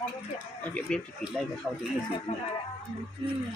เอาเสียก็จะเบี้ยจะกินได้ก็เข้าถึงยี่สิบเนี่ย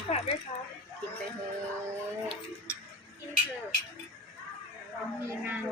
ฝากด้วยคะกินไปเถอะกินเถอะมันมีงานท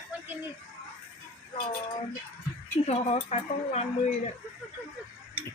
ำคนกินดิรอรอค่ะต้องล้างมือเนี่ย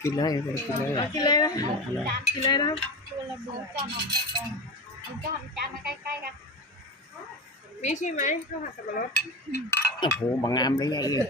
กินเลยกินเลยกินเลยนะกินเลยนะตัวระเบิดจานของจานจานมาใกล้ๆกัน มีใช่ไหมข้าวผัดสับปะรดโอ้โหบางงามเลยไงเนี่ย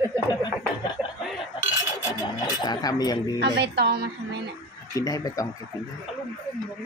สาทำมาอย่างดีเอาเลใบยตองมาทำไมเนี่ยกินได้ไปตองกินได้เอาลุ่มคุ้มลง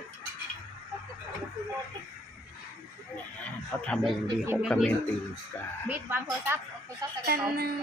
เขาทำมาอย่างดีหกกระเมนตีกาบิดวางโทรศัพท์เอาโทรศัพท์ใส่กระเป๋านึง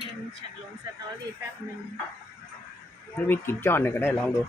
หนึ่งฉันลงสตอรี่แป๊บหนึ่งไม่วิกินจ้อนเนี่ยก็ได้ลองดู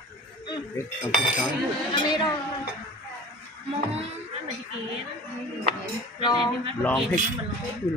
วิลองกินจ้อนอันนี้เรา มองอันไหนกินลองลองให้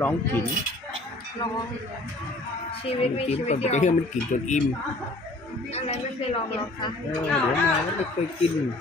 ลองกินลองชีวิตมีกินชีก่วิอตนเดียวจะเชื่อมันกินจนอิ่มอะไรไม่เคยลองหรอกคะเออเดี๋ยวมาแล้วไม่เคยกินแม่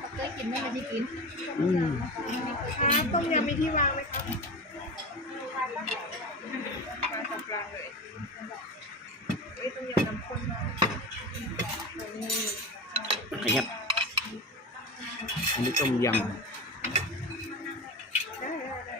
เขาเคยกินไม่ได้กินอืมคะต้มยำมีที่วางไหมคะวางตรงกลางเลยเอ้ยต้มยำน้ำข้นมากขยับ อันนี้ต้มยำได้ได้ได้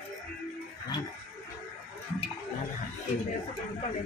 ร้านร้านอาหารเองก่อนเลย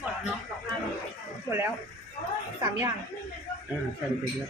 หมดเนาะหมดแล้วสามอย่างเออใช่ไปเยอะ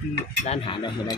ที่ร้านอาหารเราเห็นอะไร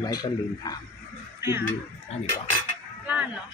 ไว้ก็ลืมถามที่ดีร้านไหนวะร้านเหรอ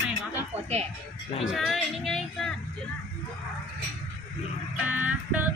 ไหนเหรอเจ้าหัวแก่ร้านไม่ไหนใช่นี่ไงร้านชื่อร้าน ปลาเตอะ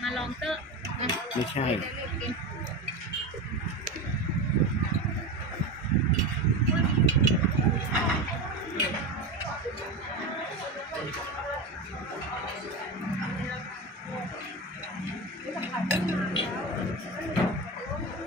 มาลองเตอะไม่ใช่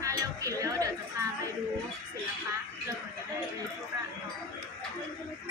ถ้าเรากินแล้วเดี๋ยวจะพาไปดูศิลปะเริ่มจะได้รู้ทุกร้านเนาะ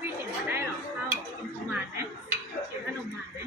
พี่กินมาได้เหรอข้าวกินของหวานไหมกินขนมหวานไหม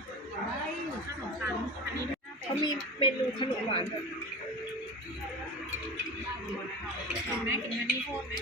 ขนมปังอันนี้ เขามีเมนูขนมห วานด้วยกินไหมกินอันนี้โคตรไหม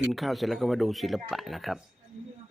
กินข้าวเสร็จแล้วก็มาดูศิลปะนะครับ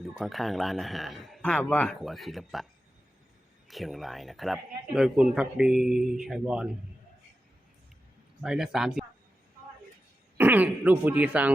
อยู่ข้างๆร้านอาหาร ภาพว่าดขวศิลปะเชียงรายนะครับ โดยคุณพักดีชัยวรใบละสามสิบรูปฟูจิซัง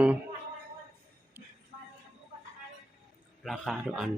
ราคาทุกอัน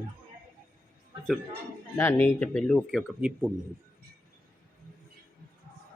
รู้สึกด้านนี้จะเป็นรูปเกี่ยวกับญี่ปุ่น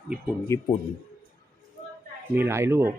ญี่ปุ่นญี่ปุ่น มีหลายรูป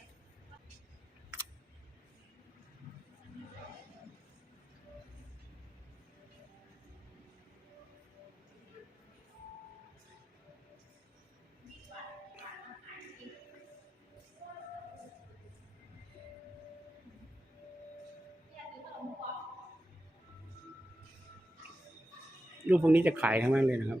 รูปพวกนี้จะขายทั้งนั้นเลยนะครับ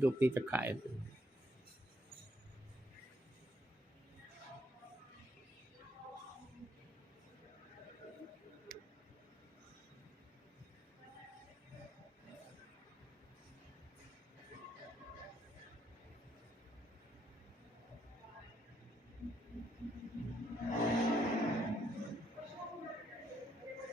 รูปนี้จะขาย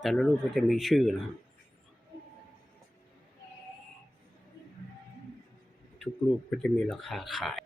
แต่ละรูปก็จะมีชื่อนะครับทุกรูปก็จะมีราคาขาย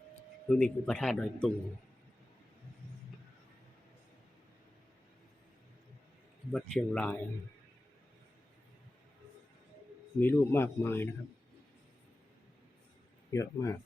รูปนี้คือพระธาตุดอยตุงวัดเชียงราย มีรูปมากมายนะครับ เยอะมาก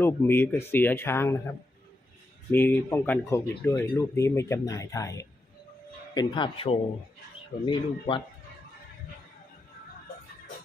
รูปหมีกับเสือช้างนะครับ มีป้องกันโควิดด้วย รูปนี้ไม่จำหน่ายถ่าย เป็นภาพโชว์ ส่วนนี้รูปวัด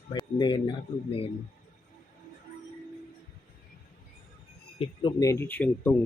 ใบเนนนะครับ รูปเนน อีกรูปเนนที่เชียงตุง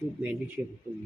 รูปเนนที่เชียงตุง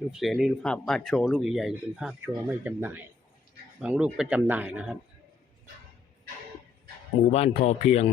รูปเสือนี่รูปภาพวาดโชว์รูปใหญ่ๆเป็นภาพโชว์ไม่จำหน่าย บางรูปก็จำหน่ายนะครับ หมู่บ้านพอเพียง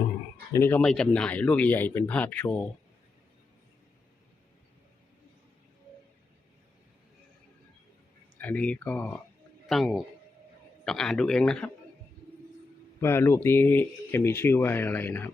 อันนี้ก็ไม่จำหน่าย รูปใหญ่เป็นภาพโชว์อันนี้ก็ต้งต้องอ่านดูเองนะครับ ว่ารูปนี้จะมีชื่อว่าอะไรนะครับ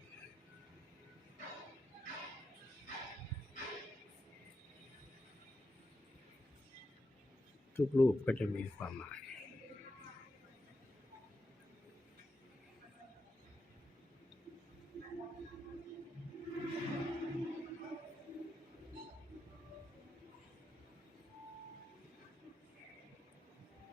ทุกรูปก็จะมีความหมาย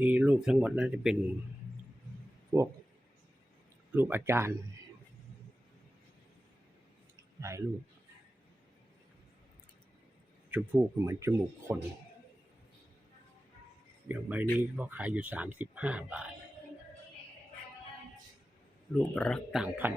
นี่รูปทั้งหมดน่าจะเป็นพวกรูปอาจารย์ หลายรูปชมพู่ก็เหมือนจมูกคน อย่างใบนี้ก็ขายอยู่สามสิบห้าบาท รูปรักต่างพัน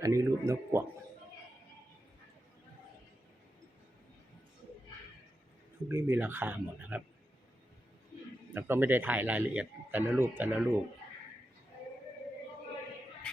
อันนี้รูปนกกวักทุกนี้มีราคาหมดนะครับ แล้วก็ไม่ได้ถ่ายรายละเอียดแต่ละรูปแต่ละรูป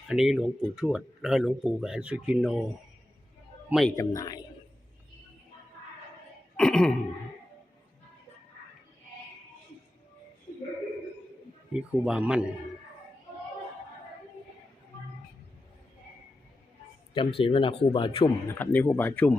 อันนี้หลวงปู่ทวด แล้วหลวงปู่แหวนสุจินโนไม่จำหน่าย นี่ครูบามั่นจำศีลวนาครูบาชุ่มนะครับ นี่ครูบาชุ่ม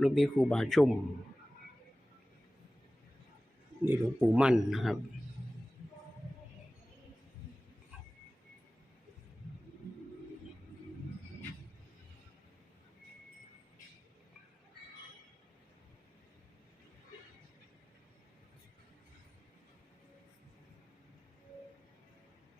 รูปนี้ครูบาชุ่ม นี่หลวงปู่มั่นนะครับ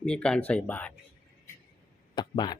มีการใส่บาตรตักบาตร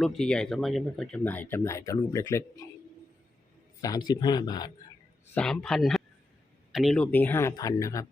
รูปที่ใหญ่สวนมากจะไม่ค่อยจำหน่ายจำหน่ายแต่รูปเล็กๆสามสิบห้าบาทสามพันอันนี้รูปนี้ห้าพันนะครับ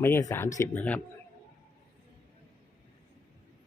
ไม่ใช่สามสิบนะครับ